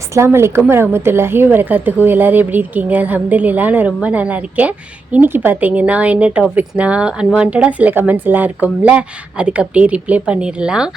அஸ்லாம் அலைக்கும் வரமத்துல்லாஹி வரகாத்துஹு எல்லோரும் எப்படி இருக்கீங்க? அல்ஹம்துலில்லா நான் ரொம்ப நல்லா இருக்கேன். இன்றைக்கி பார்த்தீங்கன்னா என்ன டாபிக்னால் அன்வான்டாக சில கமெண்ட்ஸ் எல்லாம் இருக்கும்ல அதுக்கு அப்படியே ரிப்ளை பண்ணிடலாம்.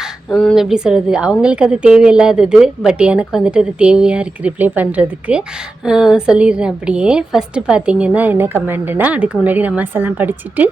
எப்படி சொல்கிறது அவங்களுக்கு அது தேவையில்லாதது பட் எனக்கு வந்துட்டு அது தேவையாக இருக்குது ரிப்ளை பண்ணுறதுக்கு சொல்லிடுறேன் அப்படியே. ஃபஸ்ட்டு பார்த்தீங்கன்னா என்ன கமெண்ட்னா அதுக்கு முன்னாடி நம்ம எல்லாம் படிச்சுட்டு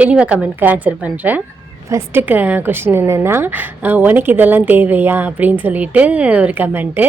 தெளிவாக கமெண்ட்க்கு ஆன்சர் பண்ணுறேன் ஃபஸ்ட்டு க கொஷின் என்னென்னா உனக்கு இதெல்லாம் தேவையா? அப்படின்னு சொல்லிட்டு ஒரு கமெண்ட்டு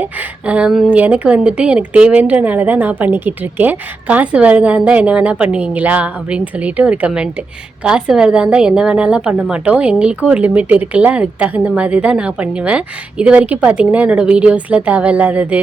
எனக்கு வந்துட்டு எனக்கு தேவைன்றனால தான் நான் பண்ணிக்கிட்டு இருக்கேன் காசு வருதா இருந்தால் என்ன வேணால் பண்ணுவீங்களா? அப்படின்னு சொல்லிட்டு ஒரு கமெண்ட்டு காசு வருதா இருந்தால் என்ன வேணாலாம் பண்ண மாட்டோம். எங்களுக்கும் ஒரு லிமிட் இருக்குல்ல அதுக்கு தகுந்த மாதிரி தான் நான் பண்ணுவேன். இது வரைக்கும் பார்த்தீங்கன்னா என்னோடய வீடியோஸில் தேவையில்லாதது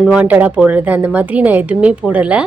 அன்வான்டாக போடுறது அந்த மாதிரி நான் எதுவுமே போடலை.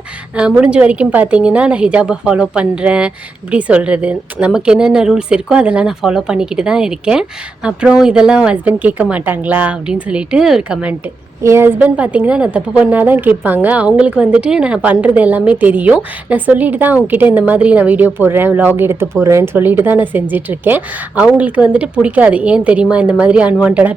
முடிஞ்ச வரைக்கும் பார்த்தீங்கன்னா நான் ஹிஜாபை ஃபாலோ பண்ணுறேன் இப்படி சொல்கிறது நமக்கு என்னென்ன ரூல்ஸ் இருக்கோ அதெல்லாம் நான் ஃபாலோ பண்ணிக்கிட்டு தான் இருக்கேன். அப்புறம் இதெல்லாம் ஹஸ்பண்ட் கேட்க மாட்டாங்களா அப்படின்னு சொல்லிட்டு ஒரு கமெண்ட்டு என் ஹஸ்பண்ட் பார்த்தீங்கன்னா நான் தப்பு பண்ணால் தான் கேட்பாங்க. அவங்களுக்கு வந்துட்டு நான் பண்ணுறது எல்லாமே தெரியும். நான் சொல்லிட்டு தான் அவங்கக்கிட்ட இந்த மாதிரி நான் வீடியோ போடுறேன் விலாக் எடுத்து போடுறேன்னு சொல்லிட்டு தான் நான் செஞ்சிட்ருக்கேன். அவங்களுக்கு வந்துட்டு பிடிக்காது. ஏன் தெரியுமா? இந்த மாதிரி அன்வான்டாக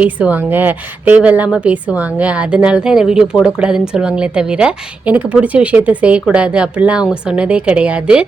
பேசுவாங்க தேவையில்லாமல் பேசுவாங்க. அதனால தான் என்னை வீடியோ போடக்கூடாதுன்னு சொல்லுவாங்களே தவிர எனக்கு பிடிச்ச விஷயத்த செய்யக்கூடாது அப்படிலாம் அவங்க சொன்னதே கிடையாது.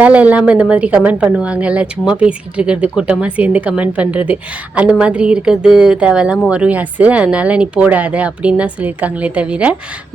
வேலை இல்லாமல் இந்த மாதிரி கமெண்ட் பண்ணுவாங்கல்ல சும்மா பேசிக்கிட்டு இருக்கிறது கூட்டமாக சேர்ந்து கமெண்ட் பண்ணுறது அந்த மாதிரி இருக்கிறது தேவையில்லாமல் வரும் யாசு. அதனால் நீ போடாத அப்படின்னு தான் சொல்லியிருக்காங்களே தவிர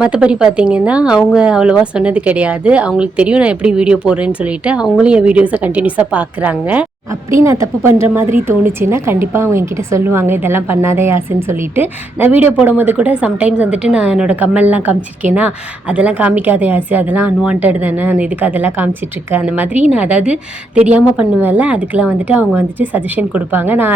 மற்றபடி பார்த்தீங்கன்னா அவங்க அவ்வளோவா சொன்னது கிடையாது. அவங்களுக்கு தெரியும் நான் எப்படி வீடியோ போடுறேன்னு சொல்லிட்டு அவங்களும் என் வீடியோஸை கண்டினியூஸாக பார்க்குறாங்க அப்படி நான் தப்பு பண்ணுற மாதிரி தோணுச்சுன்னா கண்டிப்பாக அவங்க என்கிட்ட சொல்லுவாங்க இதெல்லாம் பண்ணாதே ஆசைன்னு சொல்லிட்டு. நான் வீடியோ போடும்போது கூட சம்டைம்ஸ் வந்துட்டு நான் என்னோடய கம்மல்லாம் காமிச்சிருக்கேனா அதெல்லாம் காமிக்காத ஆசை அதெல்லாம் அன்வான்ட் தானே அந்த இதுக்கு அதெல்லாம் காமிச்சிட்ருக்கேன் அந்த மாதிரி நான் அதாவது தெரியாமல் பண்ணுவேன்ல அதுக்கெலாம் வந்துட்டு அவங்க வந்துட்டு சஜஷன் கொடுப்பாங்க. நான்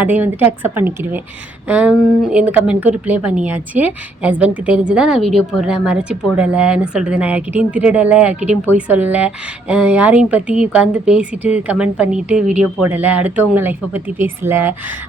அதை வந்துட்டு அக்செப்ட் பண்ணிக்கிடுவேன் எந்த இந்த கமெண்ட்க்கு ரிப்ளை பண்ணியாச்சு. என் ஹஸ்பண்ட்க்கு தெரிஞ்சு தான் நான் வீடியோ போடுறேன் மறைச்சி போடலை என்ன சொல்கிறது நான் யார்கிட்டையும் திருடலை யார்கிட்டையும் போய் சொல்லலை. யாரையும் பற்றி உட்காந்து பேசிட்டு கமெண்ட் பண்ணிவிட்டு வீடியோ போடலை. அடுத்தவங்க லைஃப்பை பற்றி பேசலை.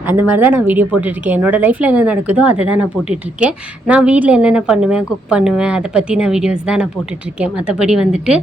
அந்த மாதிரி தான் நான் வீடியோ போட்டுட்ருக்கேன். என்னோடய லைஃப்பில் என்ன நடக்குதோ அதை தான் நான் போட்டுட்ருக்கேன். நான் வீட்டில் என்னென்ன பண்ணுவேன் குக் பண்ணுவேன் அதை பற்றி நான் வீடியோஸ் தான் நான் போட்டுட்ருக்கேன். மற்றபடி வந்துட்டு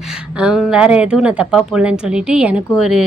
வேறு எதுவும் நான் தப்பாக போடலன்னு சொல்லிட்டு எனக்கும் ஒரு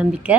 நம்பிக்கை.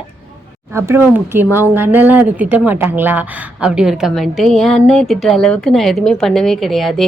அப்புறமா முக்கியமாக உங்கள் அண்ணன்லாம் அதை திட்ட மாட்டாங்களா அப்படி ஒரு கமெண்ட்டு என் அண்ணன் திட்டுற அளவுக்கு நான் எதுவுமே பண்ணவே கிடையாது.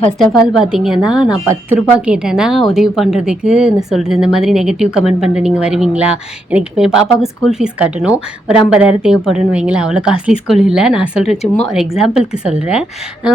ஃபர்ஸ்ட் ஆஃப் ஆல் பார்த்தீங்கன்னா நான் பத்து ரூபா கேட்டேன்னா உதவி பண்ணுறதுக்கு என்ன சொல்கிறது இந்த மாதிரி நெகட்டிவ் கமெண்ட் பண்ணுற நீங்கள் வருவீங்களா? எனக்கு இப்போ என் பாப்பாவுக்கு ஸ்கூல் ஃபீஸ் கட்டணும். ஒரு ஐம்பதாயிரம் தேவைப்படுன்னு வைங்களேன். அவ்வளோ காஸ்ட்லி ஸ்கூல் இல்லை. நான் சொல்கிறேன் சும்மா ஒரு எக்ஸாம்பிளுக்கு சொல்கிறேன்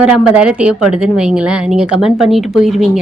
ஒரு ஐம்பதாயிரம் தேவைப்படுதுன்னு வைங்களேன். நீங்கள் கமெண்ட் பண்ணிட்டு போயிடுவீங்க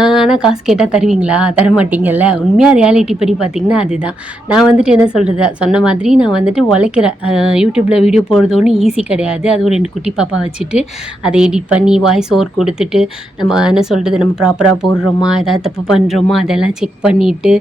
ஆனால் காசு கேட்டால் தருவீங்களா? தரமாட்டீங்கல்ல. உண்மையாக ரியாலிட்டி படி பார்த்தீங்கன்னா அதுதான். நான் வந்துட்டு என்ன சொல்கிறது சொன்ன மாதிரி மாதிரி நான் வந்துட்டு உழைக்கிறேன் யூடியூப்பில் வீடியோ போடுறது ஒன்றும் ஈஸி கிடையாது. அதுவும் ரெண்டு குட்டி பாப்பா வச்சுட்டு அதை எடிட் பண்ணி வாய்ஸ் ஓவர் கொடுத்துட்டு நம்ம என்ன சொல்கிறது நம்ம ப்ராப்பராக போடுறோமா ஏதாவது தப்பு பண்ணுறோமா அதெல்லாம் செக் பண்ணிவிட்டு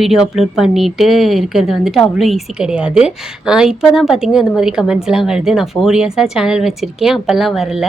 வீடியோ அப்லோட் பண்ணிவிட்டு இருக்கிறது வந்துட்டு அவ்வளோ ஈஸி கிடையாது. இப்போ தான் பார்த்தீங்கன்னா இந்த மாதிரி கமெண்ட்ஸ்லாம் வருது. நான் ஃபோர் இயர்ஸாக சேனல் வச்சுருக்கேன். அப்போல்லாம் வரல.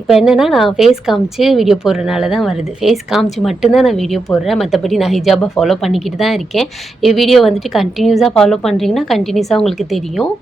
இப்போ என்னென்னா நான் ஃபேஸ் காமிச்சு வீடியோ போடுறதுனால தான் வருது. ஃபேஸ் காமிச்சு மட்டும்தான் நான் வீடியோ போடுறேன். மற்றபடி நான் ஹிஜாபை ஃபாலோ பண்ணிக்கிட்டு தான் இருக்கேன். இது வீடியோ வந்துட்டு கண்டினியூஸாக ஃபாலோ பண்ணுறீங்கன்னா கண்டினியூஸாக உங்களுக்கு தெரியும்.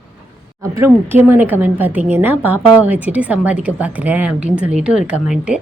அப்புறம் முக்கியமான கமெண்ட் பார்த்தீங்கன்னா பாப்பாவை வச்சுட்டு சம்பாதிக்க பார்க்குறேன் அப்படின்னு சொல்லிட்டு ஒரு கமெண்ட்டு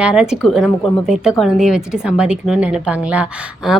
யாராச்சும் நம்ம நம்ம பெத்த குழந்தைய வச்சுட்டு சம்பாதிக்கணும்னு நினைப்பாங்களா?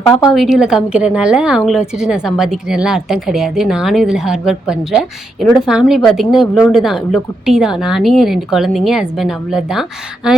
பாப்பா வீடியோவில் காமிக்கிறனால அவங்கள வச்சுட்டு நான் சம்பாதிக்கிறேன்லாம் அர்த்தம் கிடையாது. நானும் இதில் ஹார்ட் ஒர்க் பண்ணுறேன் என்னோடய ஃபேமிலி பார்த்திங்கன்னா இவ்வளோண்டு தான் இவ்வளோ குட்டி தான். நானே ரெண்டு குழந்தைங்க ஹஸ்பண்ட் அவ்வளோ தான்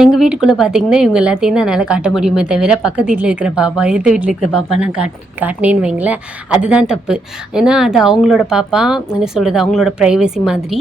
எங்கள் வீட்டுக்குள்ளே பார்த்தீங்கன்னா இவங்க எல்லாத்தையும் தான் என்னால் காட்ட முடியுமே தவிர பக்கத்து வீட்டில் இருக்கிற பாப்பா எதிர்த்த வீட்டில் இருக்கிற பாப்பாலாம் காட் காட்டினேன்னு வைங்களேன் அதுதான் தப்பு. ஏன்னா அது அவங்களோட பாப்பா என்ன சொல்கிறது அவங்களோட ப்ரைவசி மாதிரி.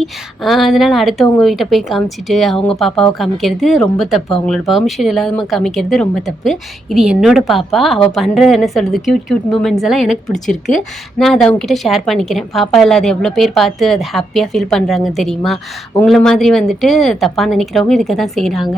அதனால் அடுத்தவங்க வீட்டை போய் காமிச்சிட்டு அவங்க பாப்பாவை காமிக்கிறது ரொம்ப தப்பு. அவங்களோட பர்மிஷன் இல்லாமல் காமிக்கிறது ரொம்ப தப்பு. இது என்னோட பாப்பா. அவள் பண்ணுற என்ன சொல்கிறது க்யூட் க்யூட் மூமெண்ட்ஸ் எல்லாம் எனக்கு பிடிச்சிருக்கு. நான் அதை அவங்ககிட்ட ஷேர் பண்ணிக்கிறேன். பாப்பா இல்லாத எவ்வளோ பேர் பார்த்து அதை ஹாப்பியாக ஃபீல் பண்ணுறாங்க தெரியுமா? உங்களை மாதிரி வந்துட்டு தப்பாக நினைக்கிறவங்க இதுக்கு தான் செய்கிறாங்க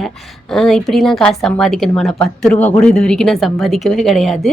இப்படிலாம் காசு சம்பாதிக்கணுமா நான் பத்து ரூபா கூட இது வரைக்கும் நான் சம்பாதிக்கவே கிடையாது.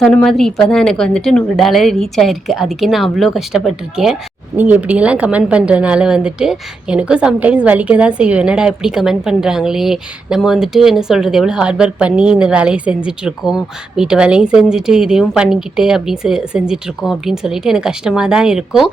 சொன்ன மாதிரி இப்போ தான் எனக்கு வந்துட்டு நூறு டாலர் ரீச் ஆயிருக்கு. அதுக்கே நான் அவ்வளோ கஷ்டப்பட்டிருக்கேன். நீங்கள் இப்படியெல்லாம் கமெண்ட் பண்ணுறனால வந்துட்டு எனக்கும் சம்டைம்ஸ் வலிக்க தான் செய்யும். என்னடா இப்படி கமெண்ட் பண்ணுறாங்களே நம்ம வந்துட்டு என்ன சொல்கிறது எவ்வளோ ஹார்ட் ஒர்க் பண்ணி இந்த வேலையை செஞ்சிட்ருக்கோம் வீட்டு வேலையும் செஞ்சுட்டு இதையும் பண்ணிக்கிட்டு அப்படி செ செஞ்சிட்ருக்கோம் அப்படின்னு சொல்லிட்டு எனக்கு கஷ்டமாக தான் இருக்கும்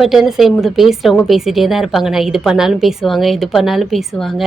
பட் என்ன செய்யும்போது பேசுகிறவங்க பேசிகிட்டே தான் இருப்பாங்க. நான் இது பண்ணாலும் பேசுவாங்க இது பண்ணாலும் பேசுவாங்க.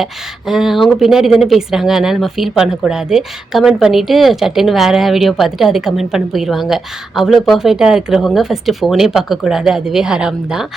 அவங்க பின்னாடி தானே பேசுகிறாங்க அதனால் நம்ம ஃபீல் பண்ணக்கூடாது. கமெண்ட் பண்ணிவிட்டு சட்டுன்னு வேறு வீடியோ பார்த்துட்டு அது கமெண்ட் பண்ண போயிடுவாங்க அவ்வளோ பர்ஃபெக்டாக இருக்கிறவங்க ஃபஸ்ட்டு ஃபோனே பார்க்கக்கூடாது. அதுவே ஹரா ஹராம் தான்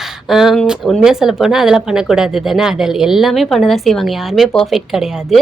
உண்மையாக சொல்லப்போனால் அதெல்லாம் பண்ணக்கூடாது தானே அதில் எல்லாமே பண்ண தான் செய்வாங்க. யாருமே பர்ஃபெக்ட் கிடையாது.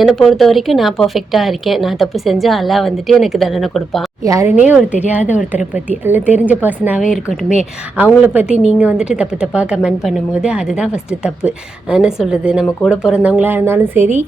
என்னை பொறுத்த வரைக்கும் நான் பர்ஃபெக்டாக இருக்கேன். நான் தப்பு செஞ்சால் அல்லாஹ் வந்துட்டு எனக்கு தண்டனை கொடுப்பான். யாருனே ஒரு தெரியாத ஒருத்தரை பற்றி அல்ல தெரிஞ்ச பர்சனாகவே இருக்கட்டுமே அவங்கள பற்றி நீங்கள் வந்துட்டு தப்பு தப்பாக கமெண்ட் பண்ணும்போது அதுதான் ஃபஸ்ட்டு தப்பு. என்ன சொல்கிறது நம்ம கூட பிறந்தவங்களாக இருந்தாலும் சரி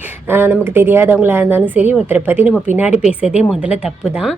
நமக்கு தெரியாதவங்களாக இருந்தாலும் சரி ஒருத்தரை பற்றி நம்ம பின்னாடி பேசுறதே முதல்ல தப்பு தான்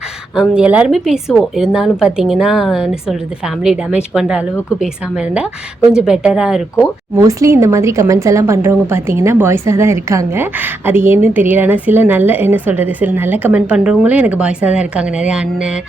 எல்லாருமே பேசுவோம். இருந்தாலும் பார்த்தீங்கன்னா என்ன சொல்கிறது ஃபேமிலி டேமேஜ் பண்ணுற அளவுக்கு அளவுக்கு பேசாமல் இருந்தால் கொஞ்சம் பெட்டராக இருக்கும். மோஸ்ட்லி இந்த மாதிரி கமெண்ட்ஸ் எல்லாம் பண்ணுறவங்க பார்த்தீங்கன்னா பாய்ஸாக தான் இருக்காங்க. அது ஏன்னு தெரியல. ஆனால் சில நல்ல என்ன சொல்கிறது சில நல்ல கமெண்ட் பண்ணுறவங்களும் எனக்கு பாய்ஸாக தான் இருக்காங்க. நிறைய அண்ணன்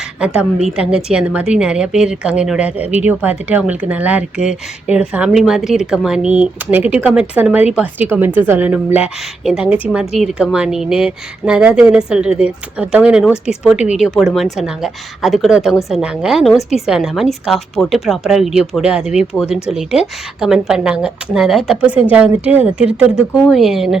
தம்பி தங்கச்சி அந்த மாதிரி நிறையா பேர் இருக்காங்க. என்னோட வீடியோ பார்த்துட்டு அவங்களுக்கு நல்லா இருக்குது என்னோடய ஃபேமிலி மாதிரி இருக்கம்மா நீ. நெகட்டிவ் கமெண்ட்ஸ் அந்த மாதிரி பாசிட்டிவ் கமெண்ட்ஸும் சொல்லணும்ல. என் தங்கச்சி மாதிரி இருக்கமா நீன்னு நான் அதாவது என்ன சொல்கிறது ஒருத்தவங்க என்ன நோஸ் பீஸ் போட்டு வீடியோ போடுமான்னு சொன்னாங்க. அது கூட ஒருத்தவங்க சொன்னாங்க நோஸ் பீஸ் வேணாமா நீ ஸ்காஃப் போட்டு ப்ராப்பராக வீடியோ போடு அதுவே போதுன்னு சொல்லிட்டு கமெண்ட் பண்ணாங்க. நான் ஏதாவது தப்பு செஞ்சால் வந்துட்டு அதை திருத்துறதுக்கும் என்ன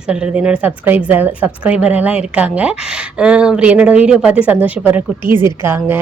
சொல்கிறது என்னோடய சப்ஸ்கிரைப்ஸ் சப்ஸ்கிரைபரெல்லாம் இருக்காங்க. அப்புறம் என்னோடய வீடியோ பார்த்து சந்தோஷப்படுற குட்டீஸ் இருக்காங்க.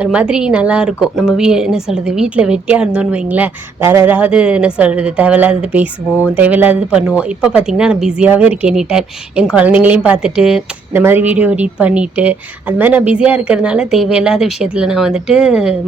ஒரு மாதிரி நல்லா இருக்கும். நம்ம வீ என்ன சொல்கிறது வீட்டில் வெட்டியாக இருந்தோம்னு வைங்களேன். வேறு ஏதாவது என்ன சொல்கிறது தேவையில்லாதது பேசுவோம் தேவையில்லாதது பண்ணுவோம். இப்போ பார்த்திங்கன்னா நான் பிஸியாகவே இருக்கேன் எனி டைம் என் குழந்தைங்களையும் பார்த்துட்டு இந்த மாதிரி வீடியோ எடிட் பண்ணிவிட்டு அது மாதிரி நான் பிஸியாக இருக்கிறதுனால தேவையில்லாத விஷயத்தில் நான் வந்துட்டு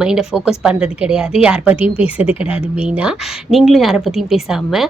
மைண்டை ஃபோக்கஸ் பண்ணுறது கிடையாது. யார் பற்றியும் பேசுறது கிடையாது மெயினாக நீங்களும் யாரை பற்றியும் பேசாமல்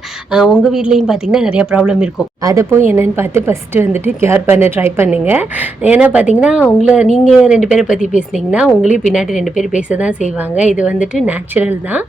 உங்கள் வீட்லேயும் பார்த்தீங்கன்னா நிறையா ப்ராப்ளம் இருக்கும். அதை போய் என்னென்னு பார்த்து ஃபஸ்ட்டு வந்துட்டு கியூர் பண்ண ட்ரை பண்ணுங்கள் ஏன்னா பார்த்தீங்கன்னா உங்களை நீங்கள் ரெண்டு பேரை பற்றி பேசுனீங்கன்னா உங்களையும் பின்னாடி ரெண்டு பேர் பேச தான் செய்வாங்க. இது வந்துட்டு நேச்சுரல் தான்.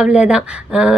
அவ்வளோதான்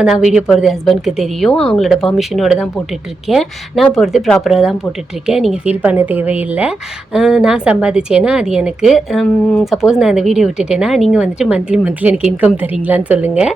நான் வீடியோ போடுறது ஹஸ்பண்ட்க்கு தெரியும். அவங்களோட பர்மிஷனோட தான் போட்டுட்ருக்கேன். நான் போகிறது ப்ராப்பராக தான் போட்டுட்ருக்கேன். நீங்கள் ஃபீல் பண்ண தேவையில்லை. நான் சம்பாதிச்சேன்னா அது எனக்கு. சப்போஸ் நான் இந்த வீடியோ விட்டுட்டேன்னா நீங்கள் வந்துட்டு மந்த்லி மந்த்லி எனக்கு இன்கம் வரீங்களான்னு சொல்லுங்கள்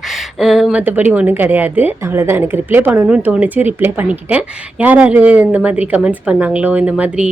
மற்றபடி ஒன்றும் கிடையாது. அவ்வளோதான் எனக்கு ரிப்ளை பண்ணணும்னு தோணுச்சு. ரிப்ளை பண்ணிக்கிட்டேன். யார் யார் இந்த மாதிரி கமெண்ட்ஸ் பண்ணாங்களோ இந்த மாதிரி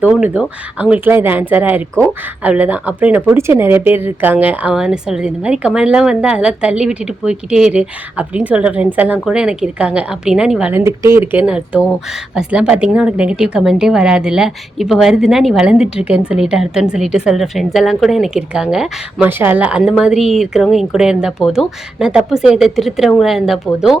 தோணுதோ அவங்களுக்குலாம் இது ஆன்சராக இருக்கும். அவ்வளோதான் அப்புறம் என்னை பிடிச்ச நிறைய பேர் இருக்காங்க. அவன்னு சொல்கிறது இந்த மாதிரி கமெண்ட்லாம் வந்து அதெல்லாம் தள்ளி விட்டுட்டு போய்க்கிட்டே இரு அப்படின்னு சொல்கிற ஃப்ரெண்ட்ஸ் எல்லாம் கூட எனக்கு இருக்காங்க. அப்படின்னா நீ வளர்ந்துக்கிட்டே இருக்கேன்னு அர்த்தம். ஃபஸ்ட்லாம் பார்த்தீங்கன்னா உனக்கு நெகட்டிவ் கமெண்ட்டே வராதுல்ல. இப்போ வருதுன்னா நீ வளர்ந்துட்டுருக்கேன்னு சொல்லிட்டு அர்த்தம்னு சொல்லிட்டு சொல்கிற ஃப்ரெண்ட்ஸ் எல்லாம் கூட எனக்கு இருக்காங்க. மஷாலா அந்த மாதிரி இருக்கிறவங்க என் கூட இருந்தால் போதும். நான் தப்பு செய்யறதை திருத்துறவங்களா இருந்தால் போதும்.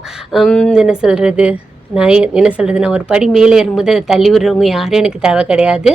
என்ன சொல்கிறது நான் என்ன சொல்கிறது நான் ஒரு படி மேலே ஏறும்போது அதை தள்ளி விடுறவங்க யாரும் எனக்கு தேவை கிடையாது.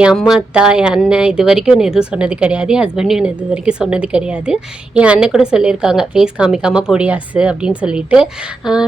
என் அம்மா அத்தா என் அண்ணன் இது வரைக்கும் என்ன எதுவும் சொன்னது கிடையாது. என் ஹஸ்பண்டும் என்ன இது வரைக்கும் சொன்னது கிடையாது. என் அண்ணன் கூட சொல்லியிருக்காங்க ஃபேஸ் காமிக்காமல் போடியாசு அப்படின்னு சொல்லிட்டு.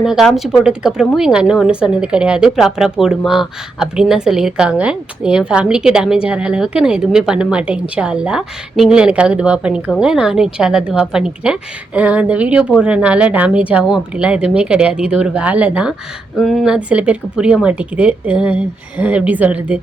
நான் காமிச்சு போட்டதுக்கப்புறமும் எங்கள் அண்ணன் ஒன்றும் சொன்னது கிடையாது. ப்ராப்பராக போடுமா? அப்படின்னு தான் சொல்லியிருக்காங்க. என் ஃபேமிலிக்கு டேமேஜ் ஆகிற அளவுக்கு நான் எதுவுமே பண்ண மாட்டேன் இன்ஷா அல்லா நீங்களும் எனக்காக துவா பண்ணிக்கோங்க. நானும் இன்ஷா அல்லா துவா பண்ணிக்கிறேன். அந்த வீடியோ போடுறதுனால டேமேஜ் ஆகும் அப்படிலாம் எதுவுமே கிடையாது. இது ஒரு வேலை தான் அது சில பேருக்கு புரிய மாட்டேங்குது. எப்படி சொல்கிறது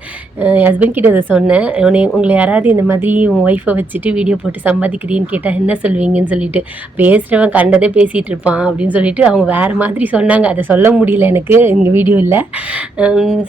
என் ஹஸ்பண்ட் கிட்ட அதை சொன்னேன். உன்னை உங்களை யாராவது இந்த மாதிரி உன் ஒய்ஃபை வச்சுட்டு வீடியோ போட்டு சம்பாதிக்கிறீன்னு கேட்டால் என்ன சொல்வீங்கன்னு சொல்லிட்டு பேசுகிறவன் கண்டதே பேசிகிட்டு இருப்பான் அப்படின்னு சொல்லிட்டு அவங்க வேறு மாதிரி சொன்னாங்க. அதை சொல்ல முடியல எனக்கு இந்த வீடியோவில்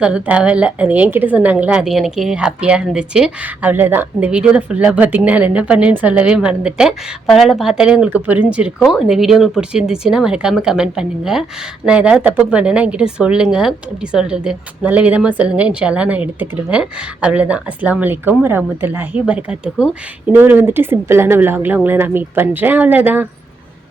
சொல்ல தேவையில்ல. அது என்கிட்ட சொன்னாங்களே அது எனக்கே ஹாப்பியாக இருந்துச்சு. அவ்வளோதான் இந்த வீடியோவில் ஃபுல்லாக பார்த்திங்கன்னா நான் என்ன பண்ணேன்னு சொல்லவே மறந்துட்டேன். பரவாயில்ல பார்த்தாலே உங்களுக்கு புரிஞ்சிருக்கும். இந்த வீடியோ உங்களுக்கு பிடிச்சிருந்துச்சுன்னா மறக்காமல் கமெண்ட் பண்ணுங்கள் நான் ஏதாவது தப்பு பண்ணேன்னா என்கிட்ட சொல்லுங்கள் எப்படி சொல்கிறது நல்ல விதமாக சொல்லுங்கள் இன்ஷால்லா நான் எடுத்துக்கிடுவேன் அவ்வளோதான் அஸ்லாம் அலைக்கும் ரஹமத்துல்லாஹி பரகாத்துஹு இன்னொரு வந்துட்டு சிம்பிளான விலாகில் உங்களை நான் மீட் பண்ணுறேன் அவ்வளோதான்